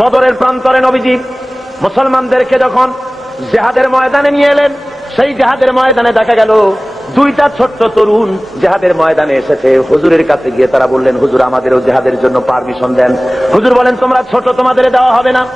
বদরের প্রান্তরে নবীজি মুসলমানদেরকে যখন জেহাদের ময়দানে নিয়ে এলেন, সেই জেহাদের ময়দানে দেখা গেল দুইটা ছোট্ট তরুণ জেহাদের ময়দানে এসেছে। হুজুরের কাছে গিয়ে তারা বললেন, হুজুর, আমাদেরও জেহাদের জন্য পারমিশন দেন। হুজুর বলেন, তোমরা ছোট, তোমাদের দেওয়া হবে না।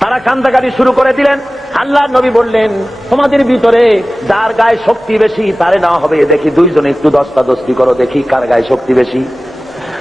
তারা কান্দাকাটি শুরু করে দিলেন। আল্লাহ নবী বললেন, তোমাদের ভিতরে যার গায়ে শক্তি বেশি, তারে নেওয়া হবে। দেখি দুইজনে একটু দস্তাদস্তি করো, দেখি কার গায়ে শক্তি বেশি।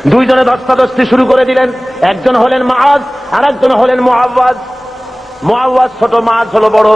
দুইজনে দস্তাদস্তি শুরু করে দিলেন। একজন হলেন মাহাজ আর একজন হলেন মহাবাজ মহাবাজ ছোট মাছ হলো বড়।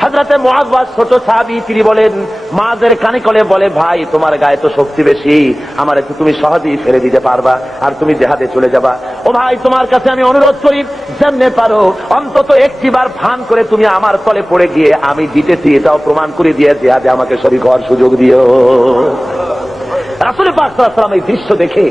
হাজরাতে মহাবাজ ছোট সাহাবি, তিনি বলেন মাঝের কানে কলে বলে, ভাই, তোমার গায়ে তো শক্তি বেশি। আমার একটু তুমি সহজেই ফেলে দিতে পারবা আর তুমি জেহাদে চলে যাবা। ও ভাই, তোমার কাছে আমি অনুরোধ করি, যেমনে পারো, অন্তত একটিবার ফান করে তুমি আমার তলে পড়ে গিয়ে আমি জিতেছি, এটাও প্রমাণ করে দিয়ে জেহাদে আমাকে শরীর হওয়ার সুযোগ দিও। রাসুল পাক এই দৃশ্য দেখে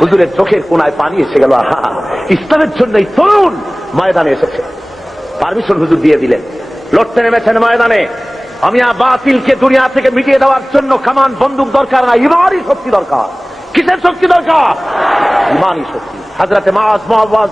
হুজুরের চোখের কোনায় পানি এসে গেল, আহা ইসলামের জন্য এই তরুণ ময়দানে এসেছে। পারমিশন হুজুর দিয়ে দিলেন। লড়তে নেমেছেন ময়দানে। আমি বাতিলকে দুনিয়া থেকে মিটিয়ে দেওয়ার জন্য কামান বন্দুক দরকার না, ইমানই শক্তি দরকার। কিসের শক্তি দরকার? ইমানই শক্তি। হাজরাতে মাস মহাবাজ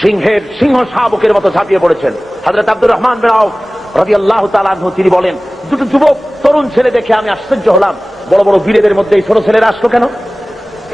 সিংহের সিংহ শাবকের মতো ঝাঁপিয়ে পড়েছেন। হাজরত আব্দুর রহমান বেরাও রবি আল্লাহ তালাহ তিনি বলেন, দুটো যুবক তরুণ ছেলে দেখে আমি আশ্চর্য হলাম। বড় বড় বীরেদের মধ্যে এই ছোট ছেলেরা আসলো কেন?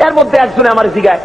এর মধ্যে একজনে আমার জিগায়,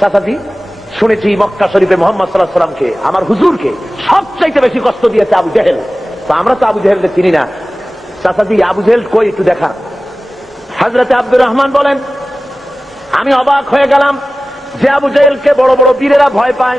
চাচাজি, শুনেছি মক্কা শরীফে মোহাম্মদ সাল্লাহ সাল্লামকে আমার হুজুরকে সবচাইতে বেশি কষ্ট দিয়েছে আবু জেহেল। তো আমরা তো আবু জেহেলকে চিনি না। চাচাজি, আবু জেহেল কই? একটু দেখা। হাজরতে আব্দুর রহমান বলেন, আমি অবাক হয়ে গেলাম যে আবু জেহেলকে বড় বড় বীরেরা ভয় পায়।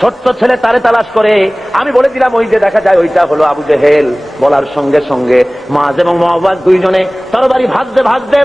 ছোট্ট ছেলে তারে তালাশ করে। আমি বলে দিলাম, ওই যে দেখা যায়, ওইটা হলো আবু জেহেল। বলার সঙ্গে সঙ্গে মাজ এবং মহাবাজ দুইজনে তরবারি ভাগতে ভাগতে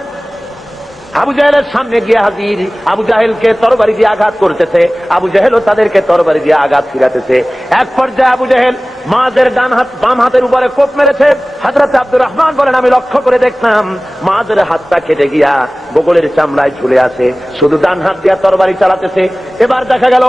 আবু জাহেলের সামনে গিয়ে হাজির। আবু জাহেলকে তরবারি দিয়ে আঘাত করতেছে। আবু জাহেলও তাদেরকে তরবারি দিয়ে আঘাত ফিরাতেছে। এক পর্যায়ে আবু জাহেল মাঝের ডান হাত, বাম হাতের উপরে কোপ মেরেছে। হাজরত আব্দুর রহমান বলেন, আমি লক্ষ্য করে দেখলাম মাঝের হাতটা কেটে গিয়া বগলের চামড়ায় ঝুলে আছে। শুধু ডান হাত দিয়া তরবারি চালাতেছে। এবার দেখা গেল,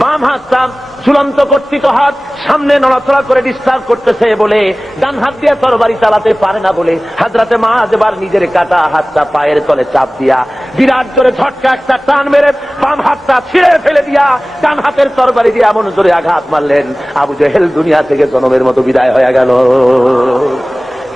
বাম হাতটা ঝুলন্ত কর্তৃত হাত সামনে নড়াচড়া করে ডিস্টার্ব করতেছে বলে, ডান হাত দিয়ে তরবারি চালাতে পারে না বলে, হাজরাতে মা এবার নিজের কাটা হাতটা পায়ের তলে চাপ দিয়া, বিরাট জোরে ঝটকা একটা টান মেরে বাম হাতটা ছিঁড়ে ফেলে দিয়া, ডান হাতের তরবারি দিয়ে এমন জোরে আঘাত মারলেন, আবু জেহেল দুনিয়া থেকে জনমের মতো বিদায় হয়ে গেল।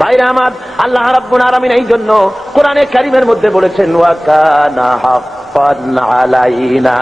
ভাইরা আমার, আল্লাহ রাব্বুল আলামিন এই জন্য কোরআনে কারিমের মধ্যে বলেছেন ওয়াকানা হাক্কান আলাইনা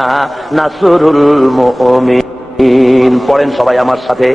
নাসরুল মুমিন পড়েন সবাই আমার সাথে।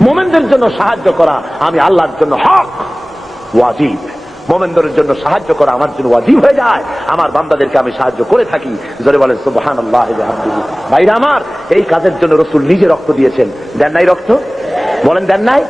মুমিনদের জন্য সাহায্য করা আমি আল্লাহর জন্য হক, ওয়াজিব। মোমেন্দরের জন্য সাহায্য করা আমার জন্য ওয়াজিব হয়ে যায়। আমার বান্দাদেরকে আমি সাহায্য করে থাকি। জোরে বলেন সুবহান ভাইরা আমার, এই কাজের জন্য রসুল নিজে রক্ত দিয়েছেন। দেন নাই রক্ত? বলেন, দেন নাই?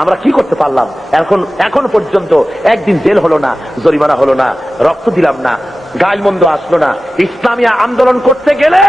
আমরা কি করতে পারলাম? এখন এখন পর্যন্ত একদিন জেল হলো না, জরিমানা হলো না, রক্ত দিলাম না, গাইল মন্দ আসলো না। ইসলামিয়া আন্দোলন করতে গেলে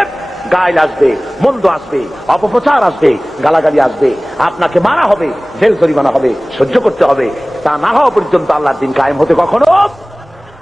গাইল আসবে, মন্দ আসবে, অপপ্রচার আসবে, গালাগালি আসবে। আপনাকে মারা হবে, জেল জরিমানা হবে, সহ্য করতে হবে। তা না হওয়া পর্যন্ত আল্লাহর দিন কায়েম হতে কখনো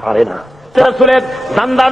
পারে না। রসুলের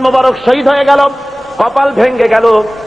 মোবারক শহীদ হয়ে গেল। কপাল ভেঙে গেল,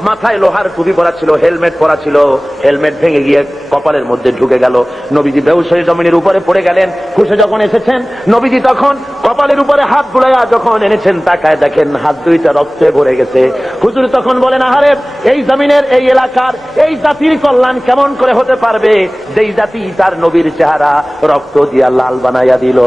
মাথায় লোহার টুপি পরা ছিল, হেলমেট পরা ছিল, হেলমেট ভেঙে গিয়ে কপালের মধ্যে ঢুকে গেল। নবীজি হয়ে জমিনের উপরে পড়ে গেলেন, খুশে যখন এসেছেন, নবীজি তখন কপালের উপরে হাত বুলাইয়া যখন এনেছেন, তাকায় দেখেন হাত দুইটা রক্তে ভরে গেছে। হুজুর তখন বলেন, আহারে, এই জমিনের, এই এলাকার, এই জাতির কল্যাণ কেমন করে হতে পারবে? যেই জাতি তার নবীর চেহারা রক্ত দিয়া লাল বানাইয়া দিল।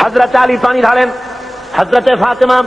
হাজরা আলী পানি ঢালেন হাজরাতে ফাতেমা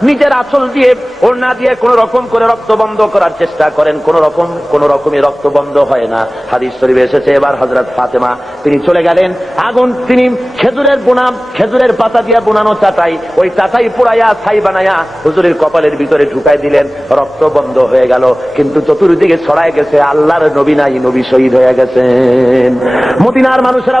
নিজের আঁচল দিয়ে ওড়না দিয়ে কোন রকম করে রক্ত বন্ধ করার চেষ্টা করেন। কোন রকম, কোন রকমই রক্ত বন্ধ হয় না। হাদিস শরীফে এসেছে, এবার হজরত ফাতেমা, তিনি চলে গেলেন। আগুন তিনি খেজুরের বোনাম খেজুরের পাতা দিয়ে বোনানো চাটাই, ওই চাটাই পোড়াইয়া, ছাই বানাইয়া হুজুরের কপালের ভিতরে ঢুকাই দিলেন। রক্ত বন্ধ হয়ে গেল। কিন্তু চতুর্দিকে ছড়ায় গেছে, আল্লাহর নবী নাই, নবী শহীদ হয়ে গেছেন। মদিনার মানুষেরা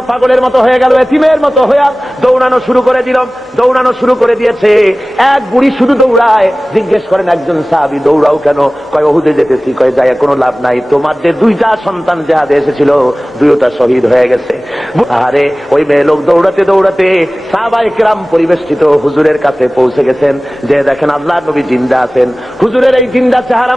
পাগলের মতো হয়ে গেল, এতিমের মতো হয়ে দৌড়ানো শুরু করে দিল। দৌড়ানো শুরু করে দিয়েছে। এক বুড়ি শুধু দৌড়ায়। জিজ্ঞেস করেন, একজন সাহাবি দৌড়াও কেন? কয়, ওহুদে যেতেছি। কয়, যায়, কোনো লাভ নাই। তোমার যে দুইটা সন্তান যাহাদে এসেছিল, দুইটা শহীদ হয়ে গেছে। আরে ওই মেয়ে লোক দৌড়াতে দৌড়াতে সাহাবাই কেরাম পরিবেষ্টিত হুজুরের কাছে পৌঁছে গেছেন। যে দেখেন আল্লাহ নবী জিন্দা আছেন। হুজুরের এই জিন্দা চেহারা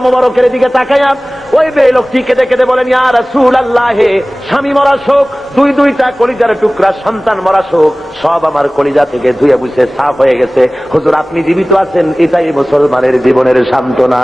মোবারকের দিকে তাকাইয়া ওই মেয়ে লোকটি কেঁদে কেঁদে বলেন, ইয়া রাসূল আল্লাহে স্বামী মরা শোক, দুই দুইটা কলিজার টুকরা, সন্তান মরা শোক, সব আমার কলিজা থেকে ধুয়ে বুঝে সাফ হয়ে গেছে হুজুর, আপনি জীবিত আছেন, এটাই মুসলমানের জীবনের সান্ত্বনা।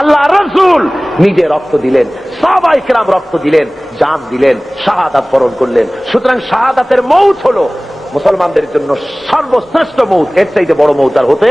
আল্লাহ রসুল নিজে রক্ত দিলেন, সবাই কেরাম রক্ত দিলেন, জান দিলেন, শাহাদাত বরণ করলেন। সুতরাং শাহাদাতের মৌত হলো মুসলমানদের জন্য সর্বশ্রেষ্ঠ মৌত, এর চাইতে বড় মৌত আর হতে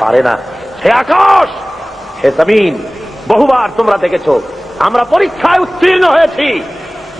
পারে না। হে আকাশ, হে জমিন, বহুবার তোমরা দেখেছ, আমরা পরীক্ষায় উত্তীর্ণ হয়েছি।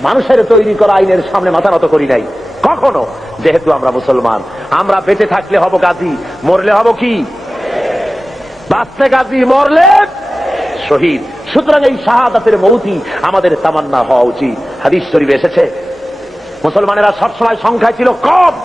মানুষের তৈরি করা আইনের সামনে মাথা নত করি নাই। কখনো? যেহেতু আমরা মুসলমান, আমরা বেঁচে থাকলে হব গাজী, মরলে হব কি? বাঁচতে গাজী, মরলে শহীদ। সুতরাং এই শাহাদাতের মৌতি আমাদের তামান্না হওয়া উচিত। হাদিস শরীফে এসেছে, মুসলমানেরা সবসময় সংখ্যায় ছিল কম,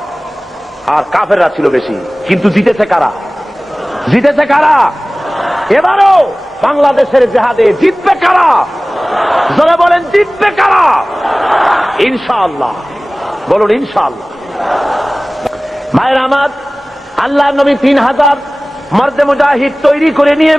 আর কাফেররা ছিল বেশি। কিন্তু জিতেছে কারা? জিতেছে কারা? এবারও বাংলাদেশের জেহাদে জিতবে কারা? যারা বলেন, জিতবে কারা? ইনশাআল্লাহ। বলুন, ইনশাআল্লাহ। ভাইয়ের আমার আল্লাহ নবী তিন হাজার মর্দে মুজাহিদ তৈরি করে নিয়ে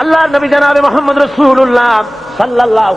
আল্লাহ নবী জানাবে মোহাম্মদ রসুল্লাহ সাল্লাহ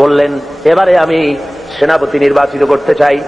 বললেন, এবারে আমি সেনাপতি নির্বাচিত করতে চাই।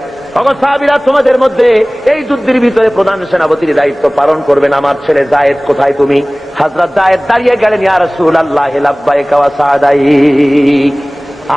অগসাবিরা তোমাদের মধ্যে এই যুদ্ধের ভিতরে প্রধান সেনাপতির দায়িত্ব পালন করবেন। আমার ছেলে জায়েদ, কোথায় তুমি? হাজরত জায়েদ দাঁড়িয়ে গেলেন, ইয়া রসুল আল্লাহ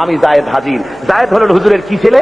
আমি জায়েদ হাজির। জায়েদ হলেন হুজুরের কি ছেলে?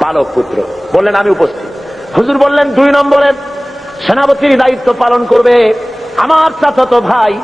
পালক পুত্র বললেন, আমি উপস্থিত। হুজুর বললেন, দুই নম্বরে সেনাপতির দায়িত্ব পালন করবে আমার চাচাতো ভাই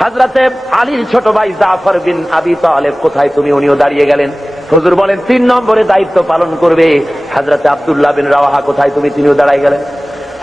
হাজরাতে আলীর ছোট ভাই জাফর বিন আবি তালেব। কোথায় তুমি? উনিও দাঁড়িয়ে গেলেন। হুজুর বলেন, তিন নম্বরে দায়িত্ব পালন করবে হাজরাতে আব্দুল্লাহ বিন রাওয়াহা। কোথায় তুমি? তিনিও দাঁড়াই গেলেন।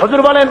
হুজুর বলেন,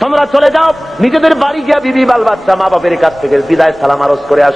তোমরা চলে যাও, নিজেদের বাড়ি গিয়া বিবি বাল বাচ্চা মা বাপের কাছ থেকে বিদায় সালাম আরজ করে আস।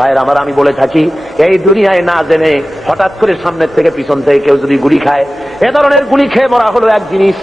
ভাইয়ের আমার, আমি বলে থাকি, এই দুনিয়ায় না জেনে হঠাৎ করে সামনের থেকে পিছন থেকে কেউ যদি গুলি খায়, এ ধরনের গুলি খেয়ে মরা হলো এক জিনিস,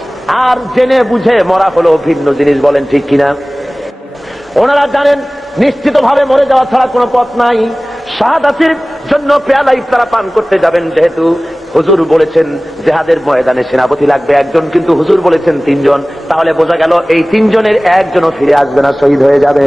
আর জেনে বুঝে মরা হলো ভিন্ন জিনিস, বলেন ঠিক কিনা? ওনারা জানেন নিশ্চিত ভাবে মরে যাওয়া ছাড়া কোনো পথ নাই। শাহাদাতের জন্য পেয়ালা ইফতারা পান করতে যাবেন, যেহেতু হুজুর বলেছেন, জেহাদের ময়দানে সেনাপতি লাগবে একজন, কিন্তু হুজুর বলেছেন তিনজন। তাহলে বোঝা গেল, এই তিনজনের একজনও ফিরে আসবে না, শহীদ হয়ে যাবে।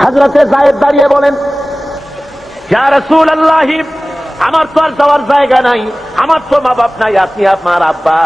হাজরাতে জায়েদ দাঁড়িয়ে বলেন, ইয়া রাসূলুল্লাহ, আমার তো আর যাওয়ার জায়গা নাই, আমার তো মা বাপ নাই, আপনি আপনার আব্বা।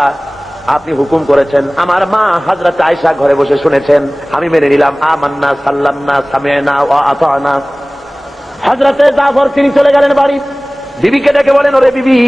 আপনি হুকুম করেছেন, আমার মা হাজরত আয়সা ঘরে বসে শুনেছেন, আমি মেনে নিলাম, আমান্না, সাল্লামনা সামেনা ও আতানা। হাজরতে জাফর তিনি চলে গেলেন বাড়ি। বিবিকে ডেকে বলেন, ওরে বিবি,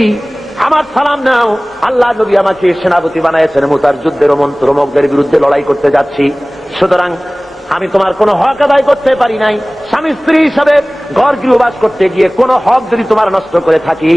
আমার সালাম নাও। আল্লাহ নবী আমাকে সেনাপতি বানাইছেন মুতার যুদ্ধের মন্ত্রমকদের বিরুদ্ধে লড়াই করতে যাচ্ছি। সুতরাং আমি তোমার কোনো হক আদায় করতে পারি নাই। স্বামী স্ত্রী হিসাবে ঘর গৃহবাস করতে গিয়ে কোনো হক যদি তোমার নষ্ট করে থাকি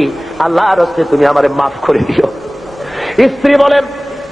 আল্লাহ রস্তে তুমি আমারে মাফ করে দিও। স্ত্রী বলেন,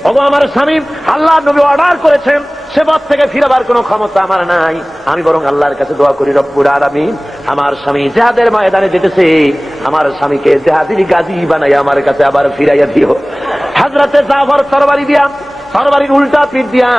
ওগো আমার স্বামী, আল্লাহ নবী অর্ডার করেছেন, সে পথ থেকে ফিরাবার কোনো ক্ষমতা আমার নাই। আমি বরং আল্লাহর কাছে দোয়া করি রব্বুর আর আমি আমার স্বামী জেহাদের ময়দানে যেতেছে, আমার স্বামীকে জেহাদির গাজী বানাই আমার কাছে আবার ফিরাইয়া দিও। হাজরাতে জাফর তরবারি দিয়া, তরবারির উল্টা পিঠ দিয়া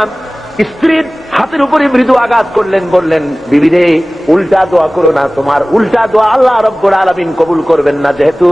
স্ত্রীর হাতের উপরে মৃদু আঘাত করলেন, বললেন বিবিরে উল্টা দোয়া করো না তোমার, উল্টা দোয়া আল্লাহ রব্বুল আলামিন কবুল করবেন না। যেহেতু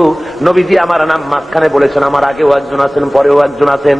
নবীজি আমার নাম মাঝখানে বলেছেন, আমার আগেও একজন আছেন, পরেও একজন আছেন।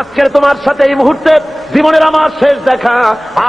আজকের তোমার সাথে এই মুহূর্তে জীবনের আমার শেষ দেখা,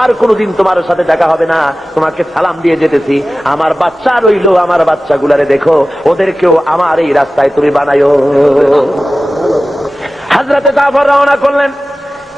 আর কোনোদিন তোমার সাথে দেখা হবে না। তোমাকে সালাম দিয়ে যেতেছি। আমার বাচ্চা রইল, আমার বাচ্চাগুলারে দেখো, ওদেরকেও আমার এই রাস্তায় তুমি বানায়ো। হাজরাতে তারপর রওনা করলেন।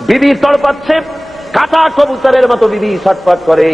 বিবি তড়পাচ্ছে কাটা কবুতরের মতো বিবি ছটফট করে।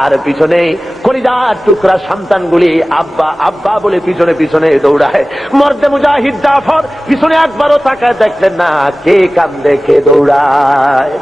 আর পিছনে কলিজার টুকরা সন্তানগুলি আব্বা আব্বা বলে পিছনে পিছনে দৌড়ায়। মর্দে মুজাহিদ জাফর পিছনে একবারও তাকায় দেখলেন না, কে কান্দে, কে দৌড়ায়।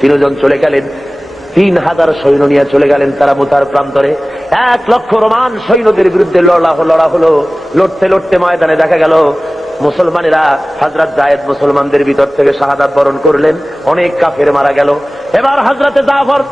তিনজন চলে গেলেন। তিন হাজার সৈন্য নিয়ে চলে গেলেন তারা মুতার প্রান্তরে। এক লক্ষ রোমান সৈন্যদের বিরুদ্ধে লড়া লড়া হলো লড়তে লড়তে ময়দানে দেখা গেল মুসলমানেরা হাজরাত জায়েদ মুসলমানদের ভিতর থেকে শাহাদাত বরণ করলেন। অনেক কাফের মারা গেল। এবার হাজরাতে জাফর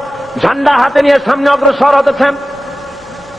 ঝান্ডা হাতে নিয়ে সামনে অগ্রসর হতেছেন।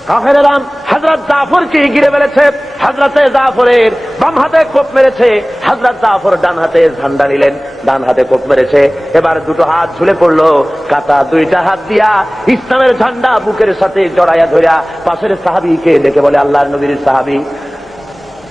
কাফেরাম হাজরত জাফরকে গিরে ফেলেছে। হাজরতে জাফরের বাম হাতে কোপ মেরেছে। হাজরত জাফর ডান হাতে ঝান্ডা নিলেন, ডান হাতে কোপ মেরেছে। এবার দুটো হাত ঝুলে পড়ল, কাটা দুইটা হাত দিয়া ইসলামের ঝান্ডা বুকের সাথে জড়াইয়া ধরিয়া পাশের সাহাবিকে ডেকে বলে, আল্লাহর নবীর সাহাবি।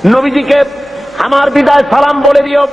নবীজিকে আমার বিদায় সালাম বলে দিও।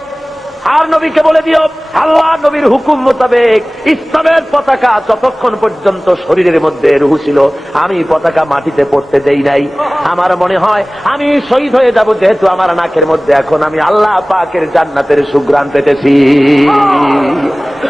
আর নবীকে বলে দিও, আল্লাহ নবীর হুকুম মোতাবেক ইসলামের পতাকা যতক্ষণ পর্যন্ত শরীরের মধ্যে রুহু ছিল, আমি পতাকা মাটিতে পড়তে দেই নাই। আমার মনে হয় আমি শহীদ হয়ে যাব, যেহেতু আমার নাকের মধ্যে এখন আমি আল্লাহ পাকের জান্নাতের সুগ্রাণ পেতেছি।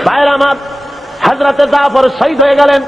ভাইয়ের আমার হাজরাতে জাফর শহীদ হয়ে গেলেন।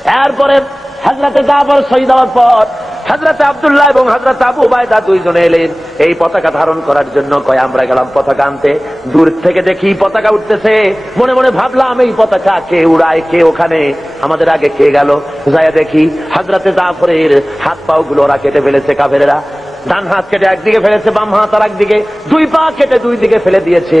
এরপরে হাজরাতে জাফর শহীদ হওয়ার পর হাজরাতে আবদুল্লাহ এবং হাজরাতে আবু বায়দা দুইজনে এলেন। এই পতাকা ধারণ করার জন্য কয়, আমরা গেলাম পতাকা আনতে। দূর থেকে দেখি পতাকা উঠতেছে। মনে মনে ভাবলাম, এই পতাকা কে উড়ায়, কে ওখানে? আমাদের আগে কে গেল? যায় দেখি হাজরাতে জাফরের হাত পাও গুলো ওরা কেটে ফেলেছে কাফেরেরা। ডান হাত কেটে একদিকে ফেলেছে, বাম হাত আর একদিকে। দুই পা কেটে দুই দিকে ফেলে দিয়েছে,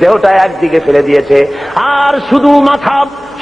দেহটা একদিকে ফেলে দিয়েছে। আর শুধু মাথা,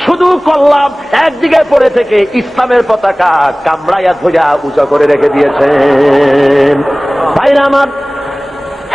শুধু কল্লাম একদিকে পড়ে থেকে ইসলামের পতাকা কামড়াইয়া ধুইয়া উঁচা করে রেখে দিয়েছেন ভাইরা আমার,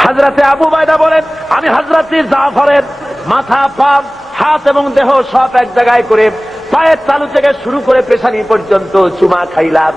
হাজরাতে আবু বাইদা বলেন, আমি হাজরাতে জাফরের মাথা, পা, হাত এবং দেহ সব এক জায়গায় করে পায়ের তালু থেকে শুরু করে পেশানি পর্যন্ত চুমা খাইলাম।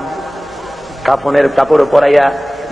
কাফনের কাপড় পরাইয়া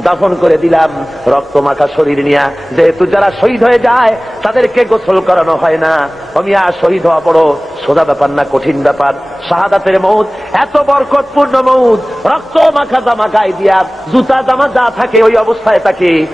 দাফন করে দিলাম। রক্ত মাখা শরীর নিয়া। যেহেতু যারা শহীদ হয়ে যায়, তাদেরকে গোসল করানো হয় না। আমি আর শহীদ হওয়া বড় সোজা ব্যাপার না, কঠিন ব্যাপার। শাহাদাতের মৌত, এত বরকতপূর্ণ মৌত। রক্ত মাখা জামা গায়ে দিয়া, জুতা জামা যা থাকে ওই অবস্থায় তাকে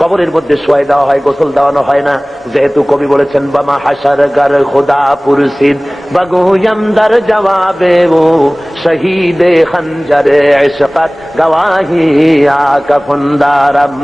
কবরের মধ্যে শোয়াই দেওয়া হয়, গোসল দেওয়ানো হয় না। যেহেতু কবি বলেছেন, বামা হাসার গার খোদা পুরসিদ বাগুয়ামদার জবাবে ও শহীদে খঞ্জরে ইশকাত, গওয়াহি আকাফুন্দারাম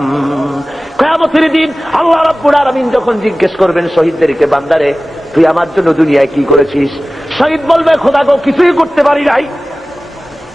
কিয়ামতের দিন আল্লাহ রাব্বুল আলামিন যখন জিজ্ঞেস করবেন শহীদদেরকে, বান্দারে, তুই আমার জন্য দুনিয়ায় কি করেছিস? শহীদ বলবে, খোদা গো, কিছুই করতে পারি নাই।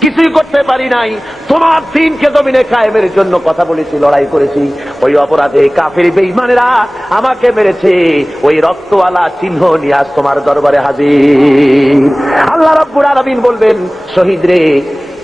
কিছুই করতে পারি নাই। তোমার দিনকে জমিনে কায়েমের জন্য কথা বলেছি, লড়াই করেছি। ওই অপরাধে কাফের বেইমানেরা আমাকে মেরেছে। ওই রক্তওয়ালা চিহ্ন নিয়ে আজ তোমার দরবারে হাজির। আল্লাহ রব্বুর আলমিন বলবেন, শহীদ রে,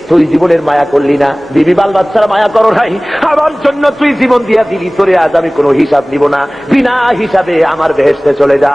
তুই জীবনের মায়া করলি না। বিবি বাল বাচ্চারা মায়া করো নাই। আমার জন্য তুই জীবন দিয়া দিলি। তোরে আজ আমি কোনো হিসাব নিব না। বিনা হিসাবে আমার বেহেস্তে চলে যা।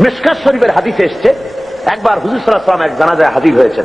মিসকাত শরীফের হাদিসে এসছে একবার হুজুর সাল্লাম এক জানাজায় হাজির হয়েছেন।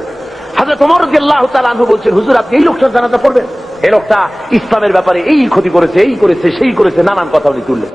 বলছেন, হুজুর, আপনি এই লোকটার জানাজা পড়বেন? লোকটা ইসলামের ব্যাপারে এই ক্ষতি করেছে, এই করেছে, সেই করেছে, নানান কথা উনি তুললেন।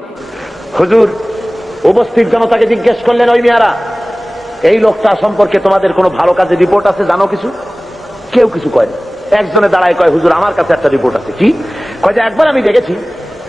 হুজুর, উপস্থিত জনতাকে জিজ্ঞেস করলেন, ওই এই লোকটা সম্পর্কে তোমাদের কোনো ভালো কাজে রিপোর্ট আছে, জানো কিছু? কেউ কিছু কয় না। একজনে দাঁড়ায় কয়, হুজুর, আমার কাছে একটা রিপোর্ট আছে। কি? কয় যে, একবার আমি দেখেছি,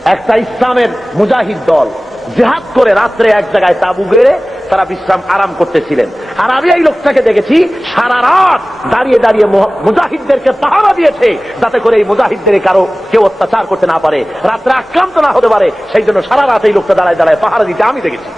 একটা ইসলামের মুজাহিদ দল জেহাদ করে রাত্রে এক জায়গায় তাবু গেড়ে তারা বিশ্রাম আরাম করতেছিলেন। আর আমি এই লোকটাকে দেখেছি, সারা রাত দাঁড়িয়ে দাঁড়িয়ে মুজাহিদদেরকে পাহারা দিয়েছে, যাতে করে এই মুজাহিদদের কারও কেউ অত্যাচার করতে না পারে, রাত্রে আক্রান্ত না হতে পারে। সেই জন্য সারা রাত এই লোকটা দাঁড়ায় দাঁড়ায় পাহারা দিতে আমি দেখেছি।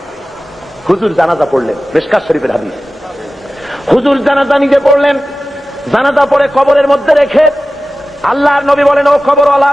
হুজুর জানাজা পড়লেন মেশকার শরীফের হাদিস। হুজুর জানাজা নিজে পড়লেন, জানাজা পড়ে কবরের মধ্যে রেখে আল্লাহর নবী বলেন, ও কবরওয়ালা,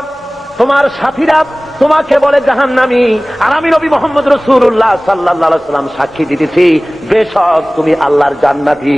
তোমার সাথীরা তোমাকে বলে জাহান নামি আর আমি নবী মোহাম্মদ রসুল্লাহ সাল্লাহ সাল্লাম সাক্ষী দিতেছি বেশক তুমি আল্লাহর জান্নাতি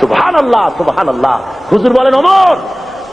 সুবহান আল্লাহ সুবহান আল্লাহ হুজুর বলেন অমর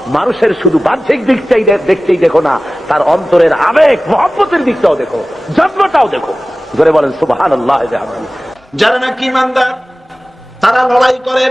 মানুষের শুধু বাহ্যিক দিকটাই দে- দেখতেই দেখো না তার অন্তরের আবেগ মহব্বতের দিকটাও দেখো জন্মটাও দেখো ধরে বলেন সুবহান আল্লাহ যারা নাকি ইমানদার তারা লড়াই করে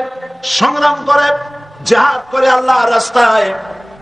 সংগ্রাম করে জাহাদ করে আল্লাহর রাস্তায়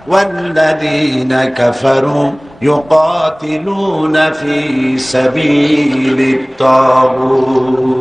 والذين كفروا يقاتلون في سبيل الطاغوت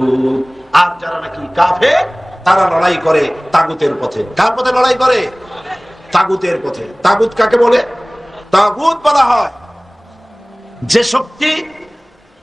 আর যারা নাকি কাফে তারা লড়াই করে তাগুতের পথে কার পথে লড়াই করে তাগুতের পথে তাগুত কাকে বলে তাগুত বলা হয় যে শক্তি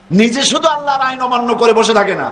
নিজে শুধু আল্লাহর আইন অমান্য করে বসে থাকে না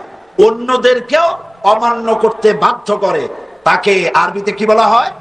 অন্যদেরকেও অমান্য করতে বাধ্য করে তাকে আরবিতে কি বলা হয়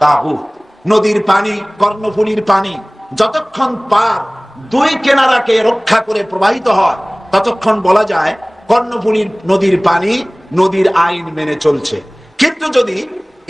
তাহু নদীর পানি কর্ণফুলির পানি যতক্ষণ পার দুই কেনারাকে রক্ষা করে প্রবাহিত হয়, ততক্ষণ বলা যায় কর্ণফুলির নদীর পানি নদীর আইন মেনে চলছে। কিন্তু যদি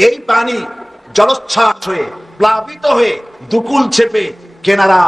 এই পানি জলোচ্ছ্বাস হয়ে, প্লাবিত হয়ে দুকুল ছেপে কেনারা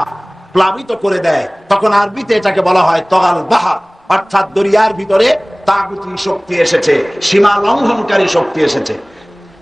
প্লাবিত করে দেয়, তখন আরবিতে এটাকে বলা হয় তগাল বাহা অর্থাৎ দরিয়ার ভিতরে তাগুতি শক্তি এসেছে, সীমা লঙ্ঘনকারী শক্তি এসেছে।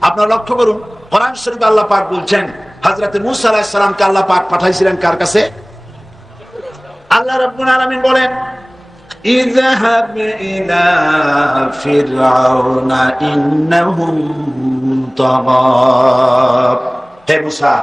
আপনারা লক্ষ্য করুন, কোরআন শরীফ আল্লাহ পাক বলছেন হযরত মুসা আলাইহিস সালামকে আল্লাহ পাক পাঠাইছিলেন কার কাছে আল্লাহ রাব্বুল আলামিন বলেন اذهب إلى فرعون إنه طغى হে মুসা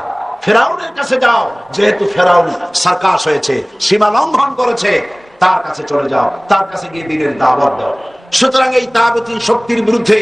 ফেরাউনের কাছে যাও যেহেতু ফেরাউন সার্কাস হয়েছে সীমা লঙ্ঘন করেছে তার কাছে চলে যাও তার কাছে গিয়ে দিনের দাওয়াত দাও সুতরাং এই তাগতি শক্তির বিরুদ্ধে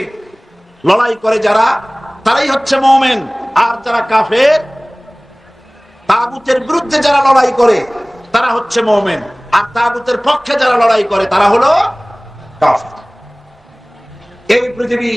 লড়াই করে যারা তারাই হচ্ছে মোমেন। আর যারা কাফের, তাগুতের বিরুদ্ধে যারা লড়াই করে, তারা হচ্ছে মোমেন। আর তাগুতের পক্ষে যারা লড়াই করে, তারা হলো এই পৃথিবী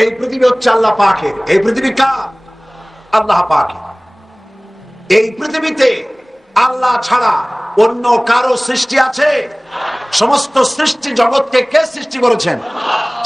এই পৃথিবী হচ্ছে আল্লাহ পাকের। এই পৃথিবী কা আল্লাহ পাকের। এই পৃথিবীতে আল্লাহ ছাড়া অন্য কারও সৃষ্টি আছে? সমস্ত সৃষ্টি জগৎকে কে সৃষ্টি করেছেন?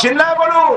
চিল্লায় বলুন।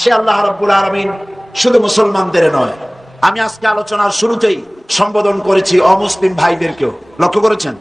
সে আল্লাহ রব্বুল আলমিন শুধু মুসলমানদের নয়। আমি আজকে আলোচনার শুরুতেই সম্বোধন করেছি অমুসলিম ভাইদেরকেও। লক্ষ্য করেছেন?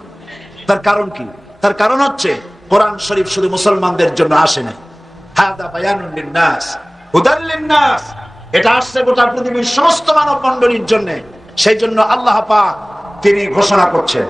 তার কারণ কি? তার কারণ হচ্ছে কোরআন শরীফ শুধু মুসলমানদের জন্য আসে না এটা আসছে গোটা পৃথিবীর সমস্ত মানব মণ্ডলীর জন্য। সেই জন্য আল্লাহ পাক তিনি ঘোষণা করছেন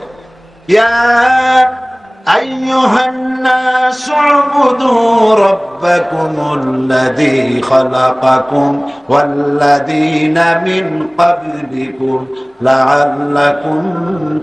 أيها الناس اعبدوا ربكم الذي خلقكم والذين من قبلكم لعلكم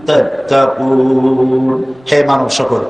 تتقون হে মানব সকল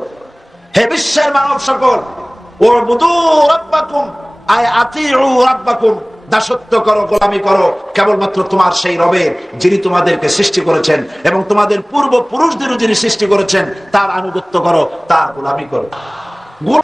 হে বিশ্বের মানব সকল উবুদু রাব্বাকুম আয় আতিউ রাব্বাকুম দাসত্ব করো, গোলামি করো, কেবলমাত্র তোমার সেই রবে যিনি তোমাদেরকে সৃষ্টি করেছেন এবং তোমাদের পূর্ব পুরুষদেরও যিনি সৃষ্টি করেছেন, তার আনুগত্য করো, তার গোলামি করো।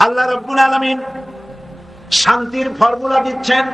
আল্লাহ রব্বুল আলামিন শান্তির ফর্মুলা দিচ্ছেন।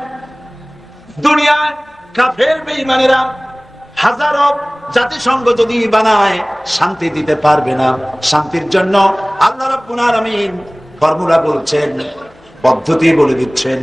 দুনিয়ায় কাফের জাতিসংঘ যদি বানায়, শান্তি দিতে পারবে না। শান্তির জন্য আল্লাহ রাব্বুল আলামিন ফর্মুলা বলছেন, পদ্ধতি বলে দিচ্ছেন।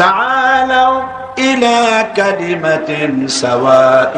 تعالوا إلى كلمة سواء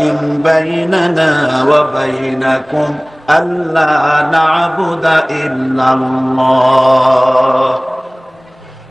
بيننا وبينكم ألا نعبد إلا الله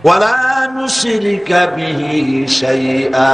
ولا نشرك به شيئا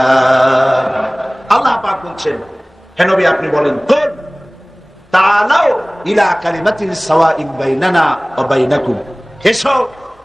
আল্লাহ পাক বলছেন হে নবী আপনি বলেন কোন তাআলাও ইলা কালিমাতিন সাওয়াইন বাইনানা ওয়া বাইনাকুম এসো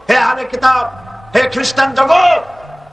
হে আহলে কিতাব হে খ্রিস্টান জগৎ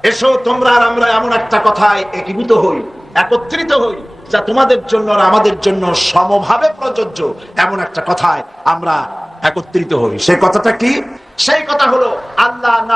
এসো তোমরা আর আমরা এমন একটা কথায় একীভূত হই, একত্রিত হই, যা তোমাদের জন্য আর আমাদের জন্য সমভাবে প্রযোজ্য এমন একটা কথায় আমরা একত্রিত হই। সেই কথাটা কি? সেই কথা হলো আল্লাহ না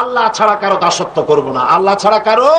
আল্লাহ ছাড়া কারও দাসত্ব করব না। আল্লাহ ছাড়া কারও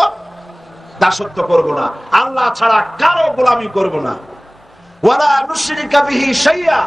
দাসত্ব করব না। আল্লাহ ছাড়া কারও গোলামি করব না। ওয়ালা নুশরিকা বিহি শাইয়া।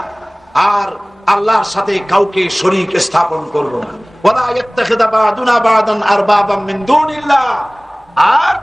আর আল্লাহর সাথে কাউকে শরীক স্থাপন করব না। আর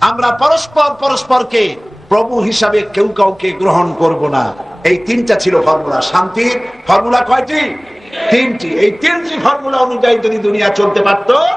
আমরা পরস্পর পরস্পরকে প্রভু হিসাবে কেউ কাউকে গ্রহণ করব না। এই তিনটা ছিল ফর্মুলা। শান্তির ফর্মুলা কয়টি? তিনটি। এই তিনটি ফর্মুলা অনুযায়ী যদি দুনিয়া চলতে পারতো,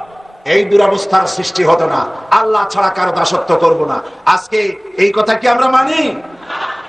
এই দুরবস্থার সৃষ্টি হতো না। আল্লাহ ছাড়া কারও দাসত্ব করব না। আজকে এই কথা কি আমরা মানি?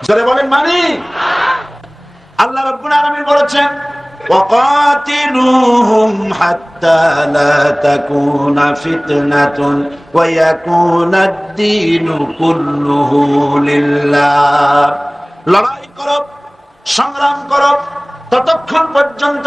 জোরে বলেন মানি? আল্লাহ রব্বুল আলামিন বলেছেন وقاتلوهم حتى لا تكون فتنة ويكون الدين كله لله লড়াই করো সংগ্রাম করো ততক্ষণ পর্যন্ত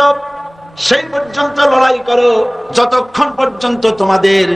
সেই পর্যন্ত লড়াই করো যতক্ষণ পর্যন্ত তোমাদের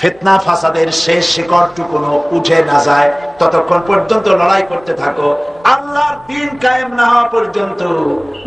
ফেতনা ফাসাদের শেষ শিকড়টুকুনো উঠে না যায়। ততক্ষণ পর্যন্ত লড়াই করতে থাকো। আল্লাহর দিন কায়েম না হওয়া পর্যন্ত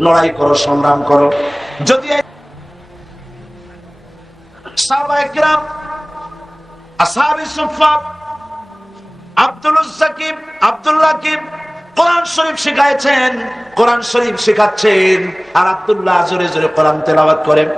লড়াই করো, সংগ্রাম করো। যদি আর আব্দুল্লাহ জোরে জোরে কোরআন তেলাওয়াত করেন।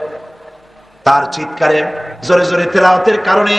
তার চিৎকারে জোরে জোরে তেলাওয়াতের কারণে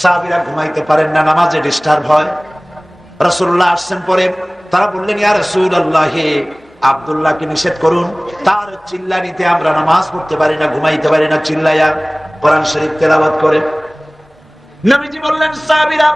সাহাবীরা ঘুমাইতে পারেন না, নামাজে ডিস্টার্ব হয়। রাসূলুল্লাহ আসছেন পরে, তারা বললেন, ইয়া রাসূলুল্লাহ, আব্দুল্লাহকে নিষেধ করুন। তার চিল্লানিতে আমরা নামাজ পড়তে পারি না, ঘুমাইতে পারি না, চিল্লাইয়া কোরআন শরীফ তেলাওয়াত করে। নবীজি বললেন, সাহাবীরা,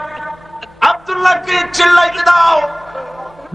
আব্দুল্লাহকে চিল্লাইতে দাও,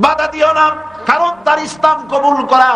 বাধা দিও না। কারণ তার ইসলাম কবুল করা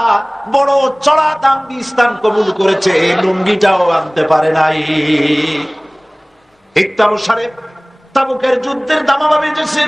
বড় চড়া দাম ইসলাম কবুল করেছে, লুঙ্গিটাও আনতে পারে নাই। ইত্যানুসারে তাবুকের যুদ্ধের দামামা বেজেছে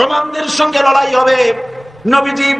রোমানদের সঙ্গে লড়াই হবে। নবীজি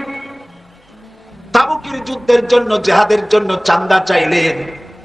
তাবুকের যুদ্ধের জন্য, জেহাদের জন্য চান্দা চাইলেন।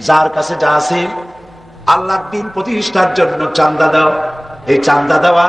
যার কাছে যা আছে আল্লাহর দিন প্রতিষ্ঠার জন্য চান্দা দাও। এই চান্দা দেওয়া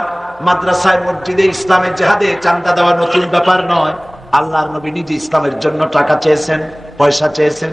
মাদ্রাসায়, মসজিদে ইসলামের জেহাদে চান্দা দেওয়া নতুন ব্যাপার নয়। আল্লাহর নবী নিজে ইসলামের জন্য টাকা চেয়েছেন পয়সা চেয়েছেন।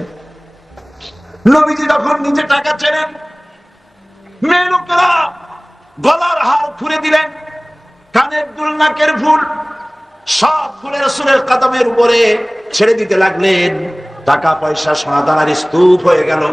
নবীজি যখন নিজে টাকা চেনেন মেয়ে লোকেরা গলার হার খুলে দিলেন কানের দুল নাকের ফুল সব খুলে রসুলের কাদমের উপরে ছেড়ে দিতে লাগলেন। টাকা পয়সা সোনা দানার স্তূপ হয়ে গেল।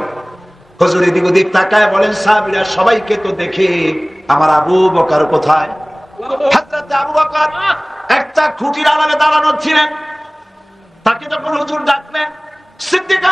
হজুর এদিক ওদিক তাকায় বলেন সাহাবিরা সবাইকে তো দেখে আমার আবু বকার কোথায়? হাজরাতে আবু বকর একটা খুঁটির আড়ালে দাঁড়ানো ছিলেন। তাকে যখন হুজুর ডাকলেন সিদ্দিক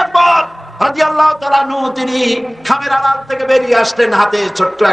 তিনি আসলেন হাতে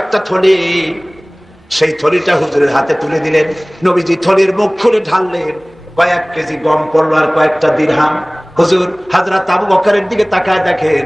একটা থলি। সেই থলিটা হাতে তুলে দিলেন। নবীজি থলির মুখ খুলে ঢাললেন। কয়েক কেজি গম হুজুর দিকে তাকায় দেখেন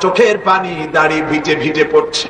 চোখের পানি দাড়ি ভিজে ভিজে পড়ছে।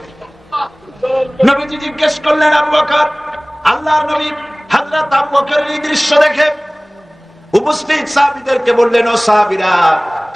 নবীজি জিজ্ঞেস করলেন, আবু বকর, আল্লাহর নবী হাজরাত আবু বকরের এই দৃশ্য দেখে উপস্থিত সাহাবিদেরকে বললেন ও সাহাবিরা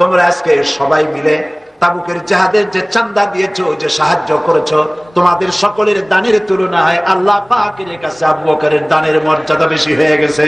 তোমরা আজকে সবাই মিলে তাবুকের জাহাদের যে চান্দা দিয়েছ যে সাহায্য করেছ তোমাদের সকলের দানের তুলনায় আল্লাহ পাকের কাছে আবু বকরের দানের মর্যাদা বেশি হয়ে গেছে।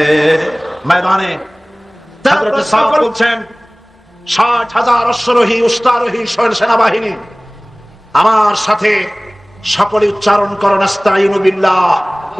ময়দানে বলছেন ষাট হাজার অশ্বরোহী উস্তারোহী সৈন্য সেনাবাহিনী আমার সাথে সকলে উচ্চারণ করো নাস্তাইনু বিল্লাহ।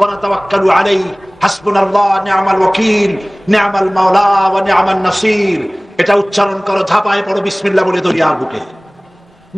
ওয়া নাতাওয়াক্কালু আলাইহি হাসবুনাল্লাহ নি'মাল ওয়াকিল নি'মাল মাওলা ওয়া নি'মান নাসির এটা উচ্চারণ করো ঝাপায় পড়ো, বিসমিল্লাহ বলে দরিয়ার বুকে।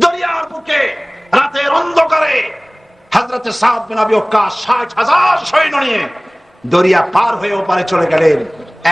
দরিয়ার বুকে, রাতের অন্ধকারে। হযরতে সাদ বিন আবি ওয়াক্কাস 60 সৈন্য নিয়ে দরিয়া পার হয়ে ওপারে চলে গেলেন।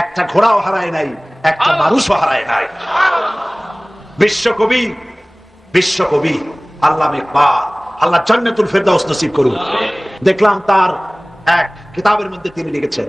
একটা ঘোড়াও হারায় নাই, একটা মানুষও হারায় নাই। বিশ্বকবি বিশ্বকবি, আল্লাহ ইকবাল আল্লাহ জান্নাতুল ফেরদাউস নসিব করুন। দেখলাম তার এক কিতাবের মধ্যে তিনি লিখেছেন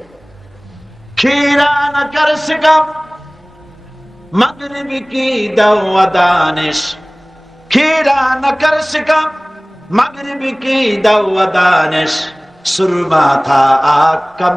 সুরমা থা আকা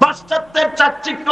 পাশ্চাত্যের চাকচিক্য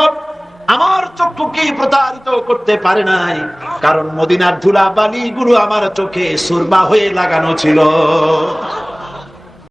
আমার চক্ষুকে প্রতারিত করতে পারে নাই। কারণ মদিনার ধুলা বালি গুলো আমার চোখে সুরমা হয়ে লাগানো ছিল।